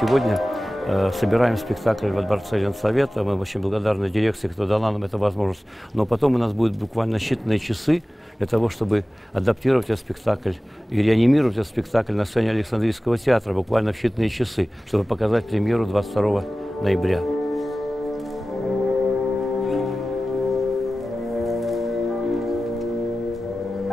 сегодня э, собираем спектакль во Дворце Ленсовета. Мы очень благодарны дирекции, кто дала нам эту возможность. Но потом у нас будет буквально считанные часы для того, чтобы адаптировать этот спектакль и реанимировать этот спектакль на сцене Александрийского театра буквально в считанные часы, чтобы показать премьеру 22 ноября.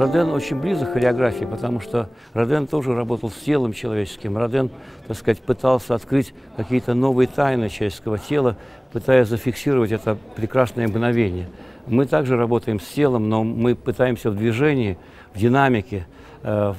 Роден очень близок к хореографии, потому что Роден тоже работал с телом человеческим. Роден, так сказать, пытался открыть какие-то новые тайны человеческого тела, пытаясь зафиксировать это прекрасное мгновение. Мы также работаем с телом, но мы пытаемся в движении, в динамике, э,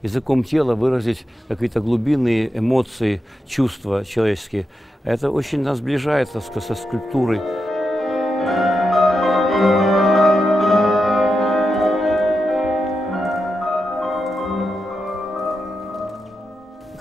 языком тела выразить какие-то глубинные эмоции, чувства человеческие. Это очень нас сближает так сказать, со скульптурой.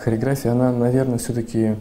Хореография, она, наверное, все-таки,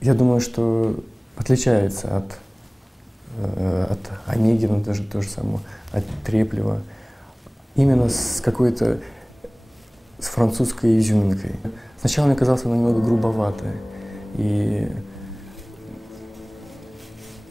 я думаю, что отличается от, э, от Онегина, даже то же самое, от Треплева. Именно с какой-то с французской изюминкой. Сначала мне казалось она немного грубоватая. И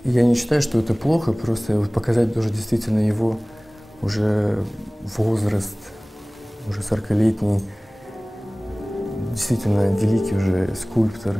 я не считаю, что это плохо, просто показать тоже действительно его уже возраст, уже 40-летний, действительно великий уже скульптор.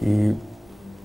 И,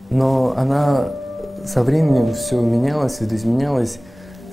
но она со временем все менялось, видоизменялось,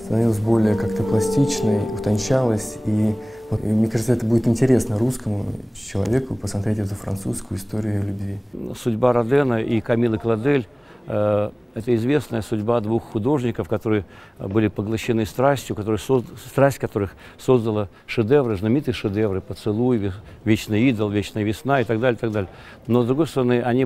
становилась более как-то пластичной, утончалась. И, и мне кажется, это будет интересно русскому человеку посмотреть эту французскую историю любви. Судьба Родена и Камилы Кладель это известная судьба двух художников, которые были поглощены страстью, которые соз... страсть которых создала шедевры, знаменитые шедевры «Поцелуй», «Вечный идол», «Вечная весна» и так далее, и так далее. Но, с другой стороны, они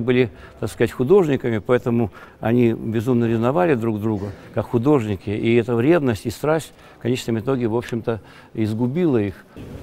были, так сказать, художниками, поэтому они безумно ревновали друг друга, как художники. И эта ревность и страсть в конечном итоге, в общем-то, изгубила их.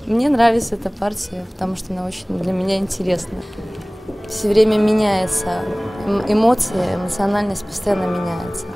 Мне нравится эта партия, потому что она очень для меня интересна все время меняется, эмоции, эмоциональность постоянно меняется.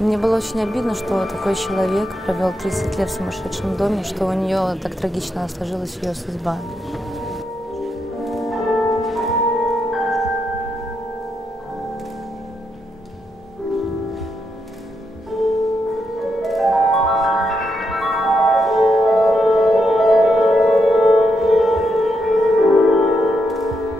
Мне было очень обидно, что такой человек провел 30 лет в сумасшедшем доме, что у нее так трагично сложилась ее судьба.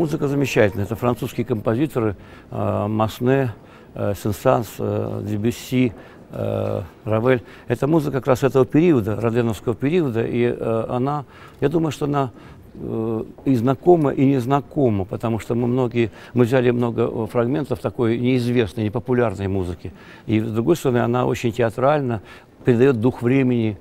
Музыка замечательная. Это французские композиторы э, Масне, э, Сенсанс, э, Дебюсси, э, Равель. Это музыка как раз этого периода, роденовского периода, и э, она, я думаю, что она э, и знакома, и незнакома, потому что мы многие, мы взяли много фрагментов такой неизвестной, непопулярной музыки. И, с другой стороны, она очень театральна, передает дух времени,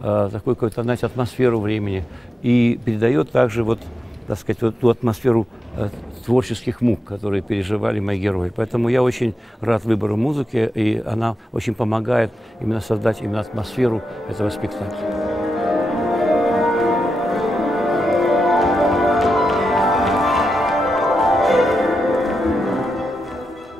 э, такую какую-то, знаете, атмосферу времени, и передает также вот так сказать, вот ту атмосферу э, творческих мук, которые переживали мои герои. Поэтому я очень рад выбору музыки, и она очень помогает именно создать именно атмосферу этого спектакля.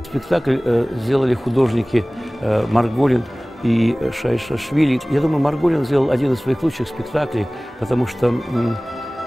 Спектакль э, сделали художники э, Марголин и Шайшашвили. Я думаю, Марголин сделал один из своих лучших спектаклей, потому что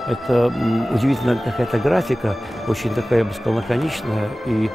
это удивительная какая-то графика, очень такая, я бы сказал, лаконичная, и,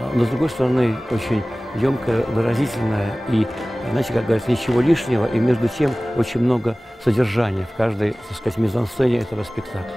а, но с другой стороны, очень емкая, выразительная, и, знаете, как говорят, ничего лишнего, и между тем очень много содержания в каждой, так сказать, мизансцене этого спектакля.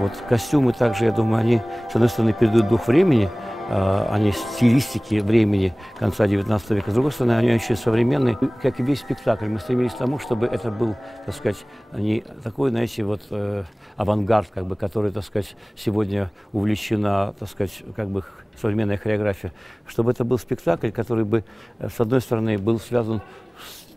Вот костюмы также, я думаю, они, с одной стороны, передают дух времени, они стилистики времени конца XIX века. С другой стороны, они очень современные. Как и весь спектакль, мы стремились к тому, чтобы это был, так сказать, не такой, знаете, вот э, авангард, как бы, который, так сказать, сегодня увлечена, так сказать, как бы современная хореография, чтобы это был спектакль, который бы, э, с одной стороны, был связан с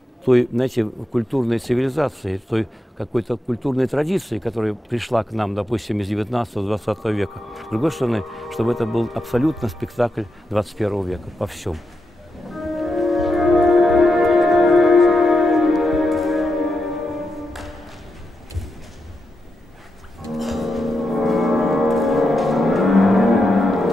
той, знаете, культурной цивилизацией, той какой-то культурной традиции, которая пришла к нам, допустим, из 19-20 века. С другой стороны, чтобы это был абсолютно спектакль 21 века по всем.